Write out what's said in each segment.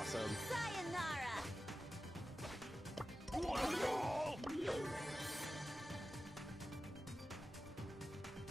awesome. Sayonara!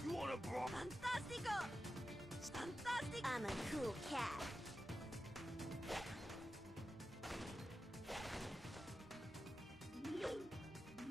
You wanna brawl? Fantastico! Fantastic! I'm a cool cat.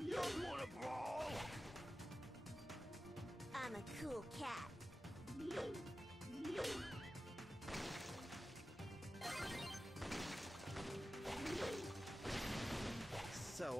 You wanna brawl? I'm a cool cat.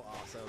awesome.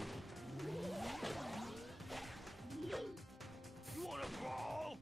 Want a ball?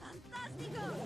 Fantástico!